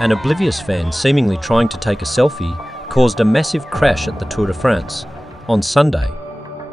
an oblivious fan seemingly trying to take a selfie caused a massive crash at the Tour de France on Sunday,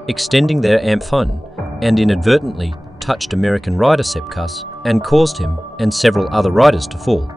extending their AMP fun and inadvertently touched American rider Sepp Kuss and caused him and several other riders to fall.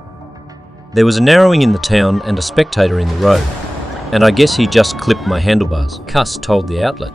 There was a narrowing in the town and a spectator in the road, and I guess he just clipped my handlebars, Kuss told the outlet.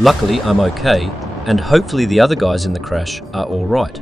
Luckily, I'm okay, and hopefully the other guys in the crash are alright.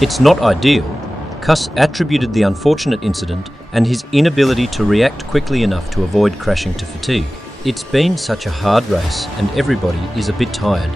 It's not ideal. Kuss attributed the unfortunate incident and his inability to react quickly enough to avoid crashing to fatigue. It's been such a hard race and everybody is a bit tired.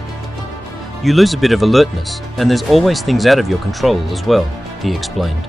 You lose a bit of alertness and there's always things out of your control as well, he explained.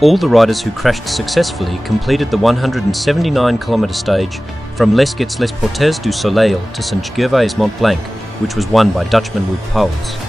All the riders who crashed successfully completed the 179 km stage from Les Gets Les Portes du Soleil to St Gervais Mont Blanc, which was won by Dutchman Wout Poels.